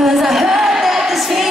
Cause I heard that this feeling